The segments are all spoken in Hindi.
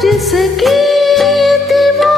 जिसकी वो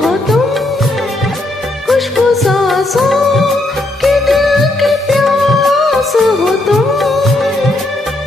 हो तुम। खुशबू हो तुम।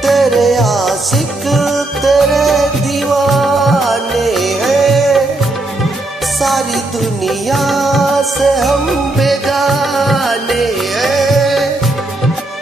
तेरे तेरे सारी दुनिया से हम बेगाने हैं।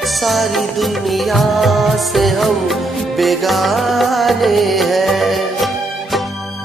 सारी दुनिया से हम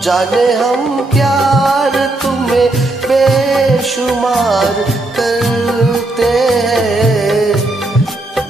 जाने हम प्यार तुम्हें बेशुमार करते हैं।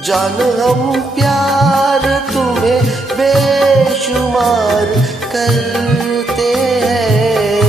जान हम प्यार तुम्हें बेशुमार करते हैं।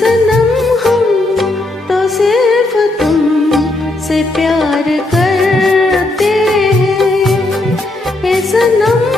सनम हम तो सिर्फ़ तुम से प्यार करते हैं। सनम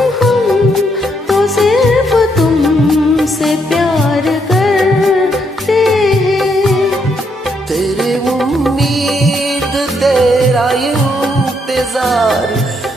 इंतज़ार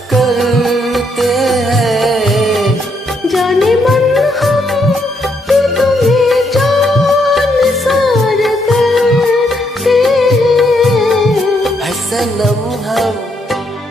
करते हैं। जाने मन हम कि तुम्हें जान सार करते हैं। ऐसे हम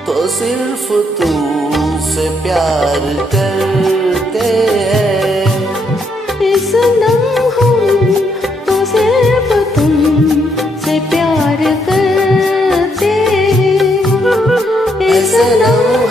तो सिर्फ़ तुमसे प्यार कर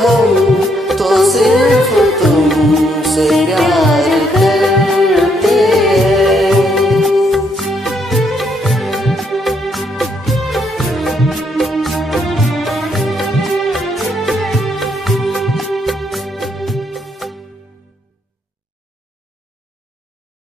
ramo, torcer.